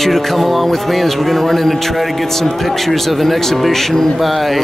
invite you to come along with me as we're going to run in and try to get some pictures of an exhibition by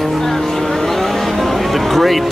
the great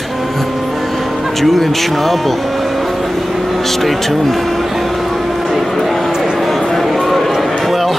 Julian Schnabel. Stay tuned. Well,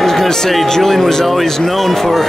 I was going to say Julian was always known for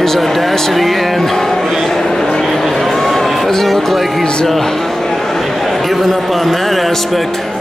his audacity and doesn't look like he's uh, given up on that aspect.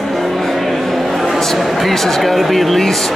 This piece has got to be at least,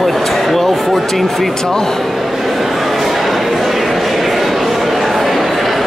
what, 12, 14 feet tall.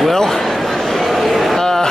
Well, uh,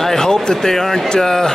I hope that they aren't uh,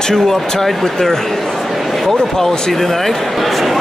too uptight with their photo policy tonight.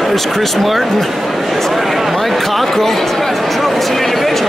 There's Chris Martin, Mike Cockrill.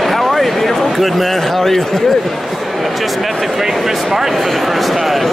How are you, beautiful? Good man, how are you? Good. I just met the great Chris Martin for the first time.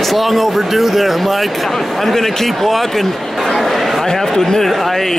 It's long overdue there, Mike. I'm going to keep walking. I have to admit it, I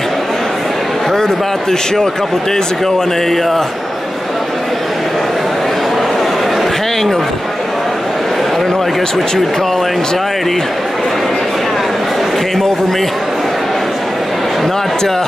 heard about this show a couple days ago on a uh, pang of, I don't know, I guess what you would call anxiety came over me. Not uh,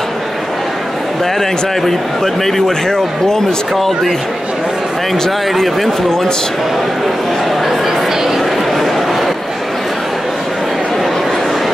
bad anxiety, but maybe what Harold Bloom has called the anxiety of influence.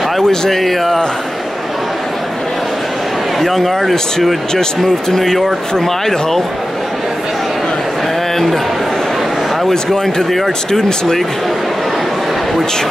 I was a uh, young artist who had just moved to New York from Idaho, and I was going to the Art Students League, which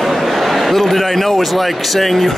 little did I know was like saying you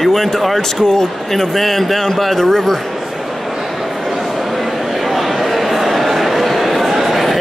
you went to art school in a van down by the river.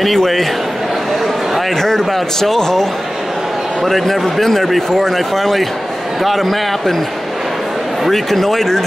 Anyway, I had heard about Soho, but I'd never been there before, and I finally got a map and reconnoitered,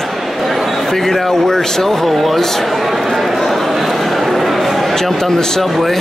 figured out where Soho was, jumped on the subway.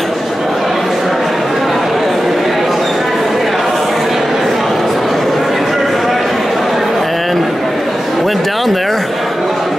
and went down there.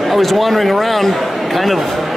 I was wandering around, kind of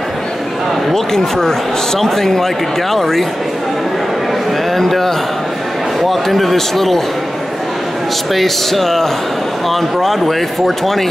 looking for something like a gallery, and uh, walked into this little space uh, on Broadway, 420.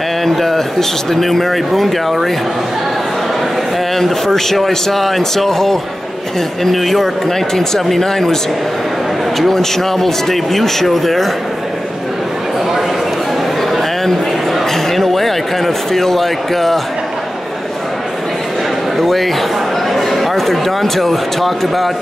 And uh, this is the new Mary Boone Gallery. And the first show I saw in Soho in New York, 1979, was Julian Schnabel's debut show there. And in a way, I kind of feel like uh, the way Arthur Danto talked about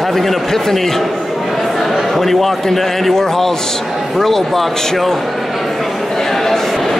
having an epiphany when he walked into Andy Warhol's Brillo box show.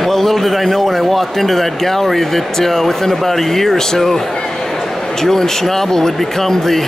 Well, little did I know when I walked into that gallery that uh, within about a year or so, Julian Schnabel would become the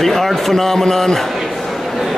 the art phenomenon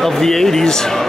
of the 80s.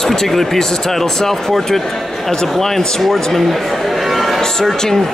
This particular piece is titled Self-Portrait as a Blind Swordsman Searching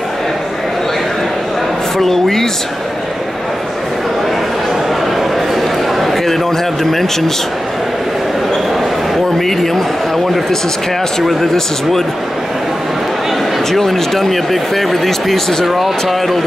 for Louise. Okay, they don't have dimensions or medium. I wonder if this is cast or whether this is wood. Julian has done me a big favor. These pieces are all titled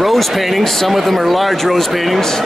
rose paintings. Some of them are large rose paintings.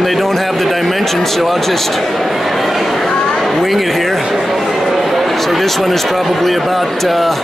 And they don't have the dimensions, so I'll just wing it here. So this one is probably about uh,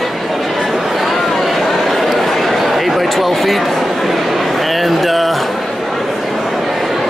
8 by 12 feet. And uh,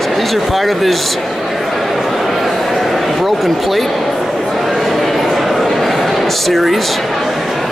so these are part of his broken plate series.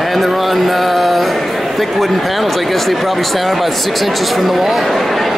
And they're on uh, thick wooden panels. I guess they probably stand about six inches from the wall.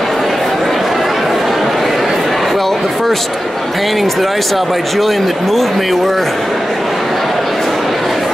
Well, the first paintings that I saw by Julian that moved me were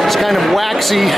this kind of waxy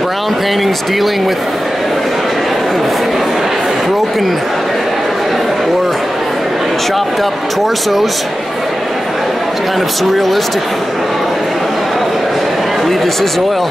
brown paintings dealing with broken or chopped up torsos. It's kind of surrealistic. I believe this is oil.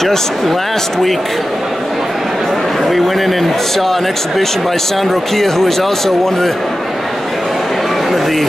Just last week, we went in and saw an exhibition by Sandro Chia, who is also one of the one of the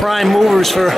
prime movers for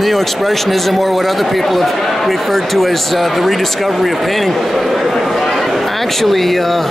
neo-expressionism, or what other people have referred to as uh, the rediscovery of painting. Actually, uh,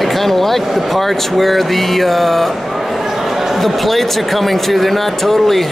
I kind of like the parts where the uh, the plates are coming through. They're not totally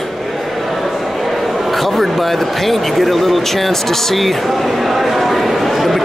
covered by the paint. You get a little chance to see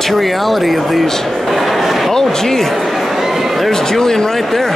materiality of these. Oh, gee, there's Julian right there.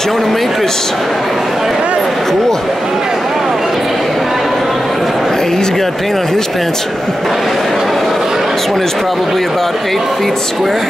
Jonah Minkus. Cool. Hey, he's got paint on his pants. this one is probably about eight feet square.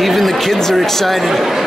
Even the kids are excited.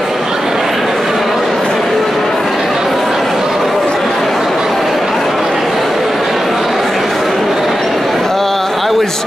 Uh, I was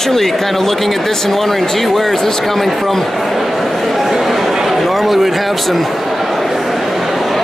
initially kind of looking at this and wondering, gee, where is this coming from? Normally we'd have some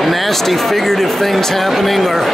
nasty figurative things happening or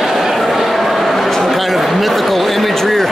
some kind of mythical imagery or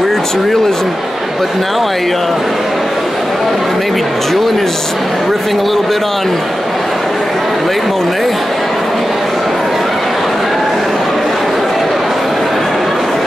weird surrealism. But now I, uh, maybe Julian is riffing a little bit on late Monet.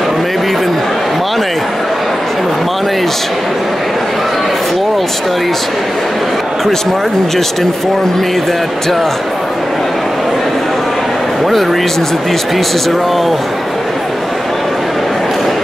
Or maybe even Monet, some of Monet's floral studies. Chris Martin just informed me that uh, one of the reasons that these pieces are all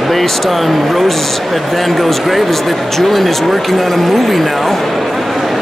based on roses at Van Gogh's grave is that Julian is working on a movie now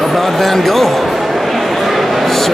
about Van Gogh. So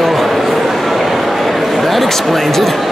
that explains it.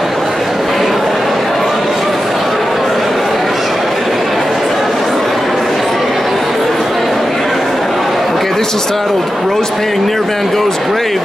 This is titled Rose Painting Near Van Gogh's Grave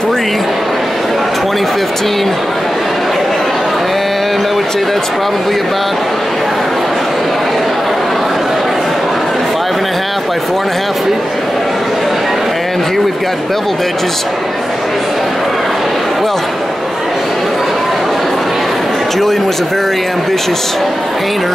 3 2015. And I would say that's probably about five and a half by four and a half feet. And here we've got beveled edges. Well, Julian was a very ambitious painter.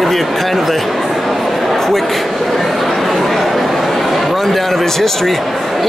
Give you kind of a quick rundown of his history.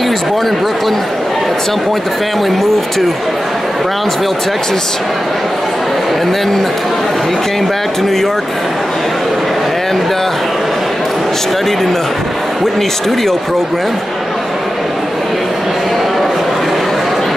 He was born in Brooklyn. At some point, the family moved to Brownsville, Texas, and then he came back to New York and uh, studied in the Whitney Studio program.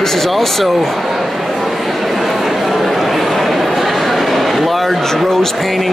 This is also large rose painting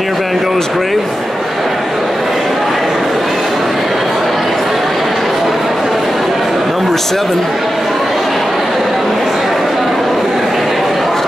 near Van Gogh's grave. Number seven,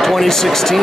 2016.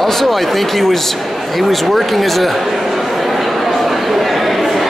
Also, I think he was he was working as a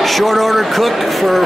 short order cook for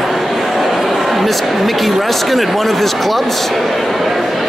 Miss Mickey Ruskin at one of his clubs,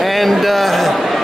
and uh,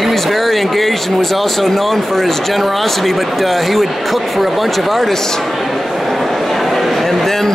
he was very engaged and was also known for his generosity. But uh, he would cook for a bunch of artists, and then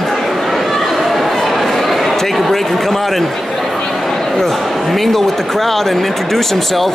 take a break and come out and uh, mingle with the crowd and introduce himself.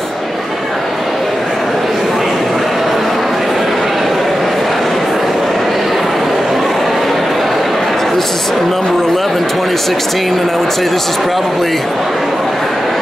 This is number 11, 2016, and I would say this is probably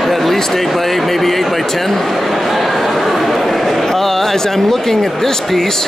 at least 8 by 8, maybe 8 by 10. Uh, as I'm looking at this piece,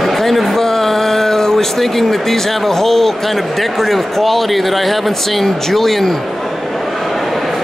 I kind of uh, was thinking that these have a whole kind of decorative quality that I haven't seen Julian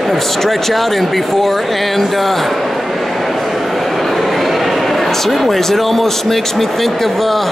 kind of stretch out in before, and uh, in certain ways it almost makes me think of uh,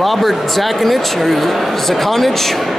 Robert Zakanitch or Zakonich.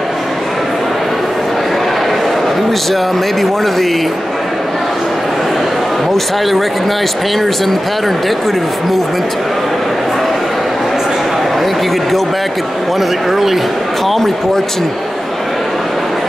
Uh, maybe one of the most highly recognized painters in the pattern decorative movement. I think you could go back at one of the early Kalm reports and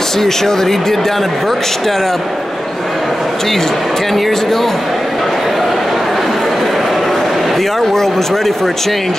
see a show that he did down at Werkstatt, uh, geez, 10 years ago. the art world was ready for a change.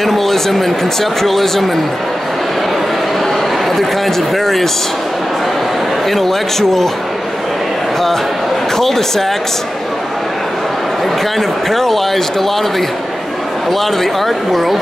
Minimalism and conceptualism and kinds of various intellectual uh, cul-de-sacs had kind of paralyzed a lot of the a lot of the art world.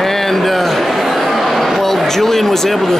And uh, well, Julian was able to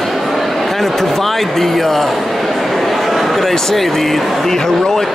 kind of provide the uh, what could I say the the heroic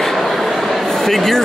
figure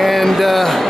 and. Uh,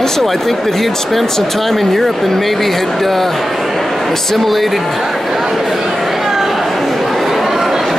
also, I think that he had spent some time in Europe and maybe had uh, assimilated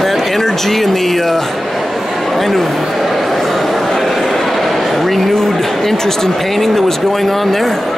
that energy and the uh, kind of renewed interest in painting that was going on there.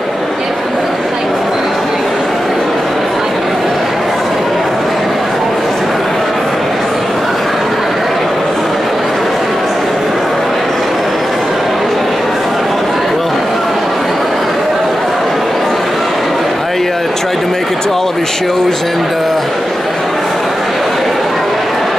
tried to make it to all of his shows, and uh,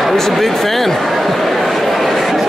I a big fan.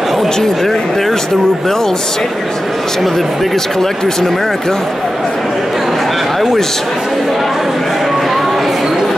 Oh, gee, there, there's the Rubels, some of the biggest collectors in America. I was,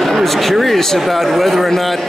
I was curious about whether or not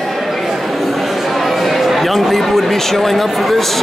young people would be showing up for this.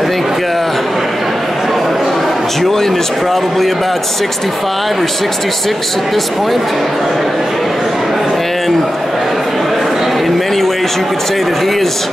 I think. Uh, Julian is probably about 65 or 66 at this point. And ways, you could say that he is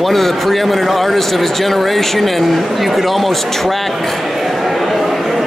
one of the preeminent artists of his generation, and you could almost track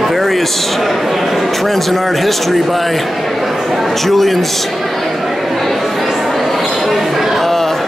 various trends in art history by Julian's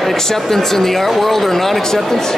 acceptance in the art world or non-acceptance?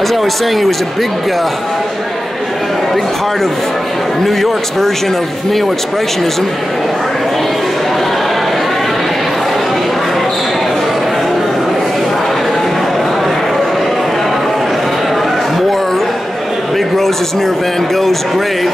As I was saying, he was a big, uh, big part of New York's version of neo-expressionism. More big roses near Van Gogh's grave.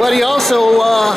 But he also uh,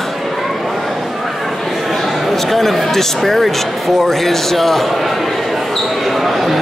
was kind of disparaged for his uh,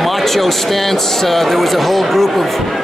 macho stance. Uh, there was a whole group of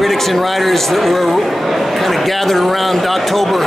critics and writers that were kind of gathered around October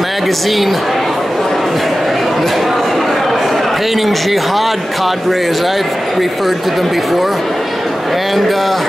magazine. Painting jihad cadre, as I've referred to them before. And, uh,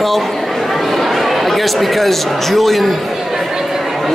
well, I guess because Julian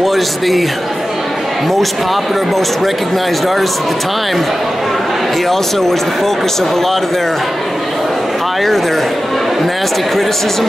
was the most popular, most recognized artist at the time, he also was the focus of a lot of their ire, their nasty criticism.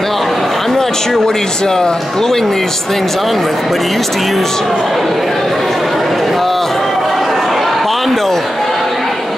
Now, I'm not sure what he's uh, gluing these things on with, but he used to use uh, Bondo,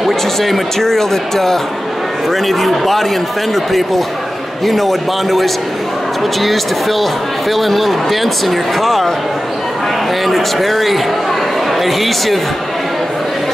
which is a material that, uh, for any of you body and fender people, you know what Bondo is. It's what you use to fill, fill in little dents in your car and it's very adhesive,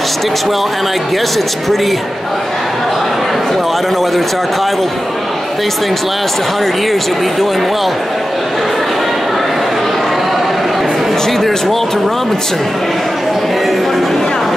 sticks well, and I guess it's pretty, well, I don't know whether it's archival. These things last 100 years, you'll be doing well. See, there's Walter Robinson.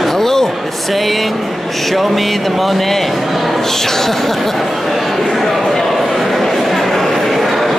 Hello. The saying, show me the Monet.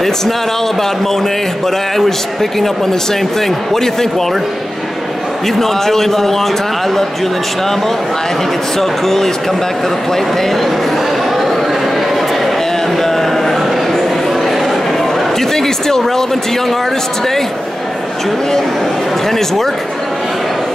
It's not all about Monet, but I was picking up on the same thing. What do you think, Walter? You've known I Julian for a long time. I love Julian Schnabel. I think it's so cool he's come back to the plate painting. Do you think he's still relevant to young artists today? Julian and his work.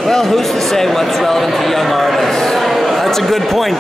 Well, who's to say what's relevant to young artists? That's a good point.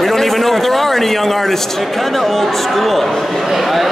We don't even know if there are any young artists. They're kind of old school. Right?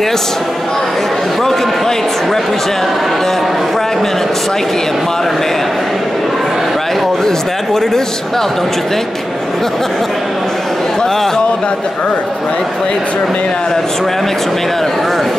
Yes. The broken plates represent the fragmented psyche of modern man. Right? Oh, is that what it is? Well, don't you think? Plus, uh, it's all about the earth, right? Plates are made out of ceramics are made out of earth.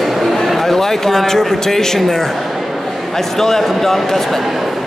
I like Fire your interpretation there. I stole that from Don Kuspit.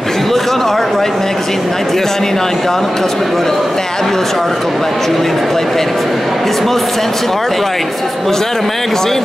If you look on Art Right magazine in 1999, Donald Kuspit wrote a fabulous article about Julian's play paintings. His most sensitive Art Right. Was that a magazine?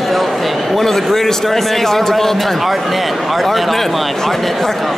One of the greatest art magazines Art of all Right, I meant time. Artnet, Artnet, Artnet. online, Artnet.com.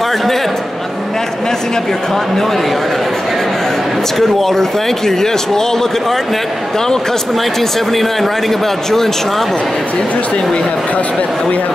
Artnet. I'm messing up your continuity, aren't I? It's good, Walter. Thank you. Yes, we'll all look at ArtNet. Donald Kuspit, 1979, writing about Julian Schnabel. It's interesting. We have Kuspit, we have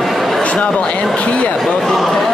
Schnabel and Chia both.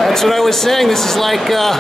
That's what I was saying. This is like uh,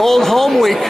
old home week.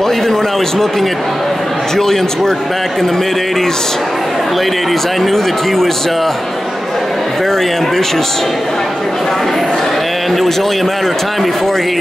Well, even when I was looking at Julian's work back in the mid 80s, late 80s, I knew that he was uh, very ambitious. And it was only a matter of time before he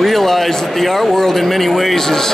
realized that the art world, in many ways, is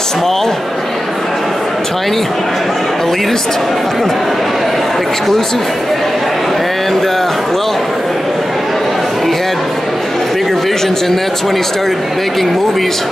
small, tiny, elitist, exclusive. And, uh, well, he had bigger visions, and that's when he started making movies.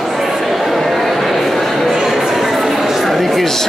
I think his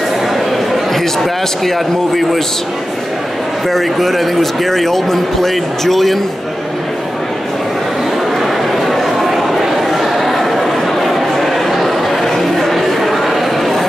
his Basquiat movie was very good. I think it was Gary Oldman played Julian.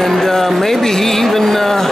And uh, maybe he even uh,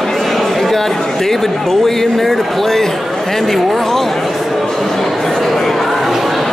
he got David Bowie in there to play Andy Warhol.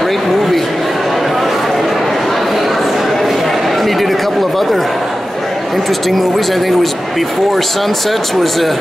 Great movie. And he did a couple of other interesting movies. I think it was Before Sunsets was a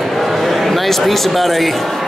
nice piece about a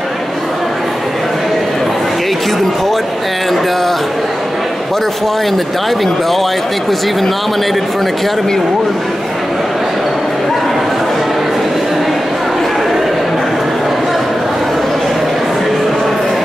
uh, Butterfly and the Diving Bell, I think, was even nominated for an Academy Award.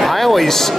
I always,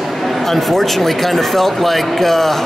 unfortunately, kind of felt like uh,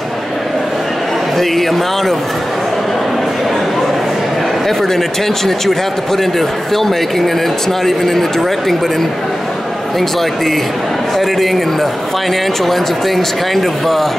the amount of effort and attention that you would have to put into filmmaking, and it's not even in the directing, but in things like the editing and the financial ends of things, kind of uh,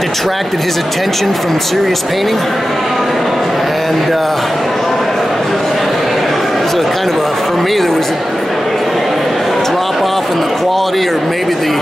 detracted his attention from serious painting. And uh, was a kind of a, for me, there was a drop off in the quality or maybe the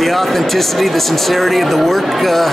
the authenticity, the sincerity of the work uh,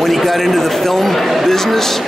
when he got into the film business.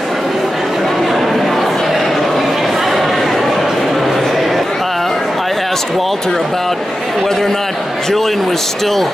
Uh, I asked Walter about whether or not Julian was still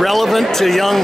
relevant to young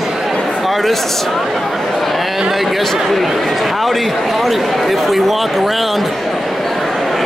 artists, and I guess if we howdy howdy if we walk around,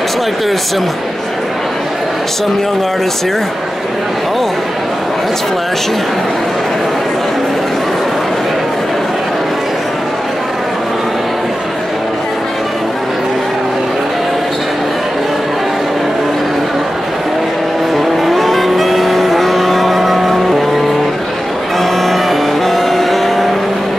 looks like there's some some young artists here. Oh, that's flashy.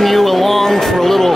Bringing you along for a little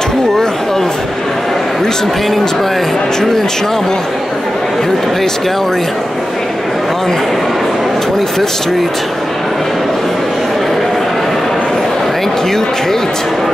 tour of recent paintings by Julian Schnabel here at the Pace Gallery on 25th Street. Thank you, Kate.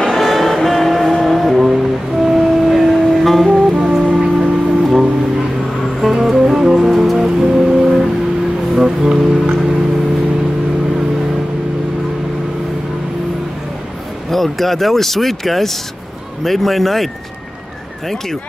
Oh God, that was sweet, guys. Made my night. Thank you.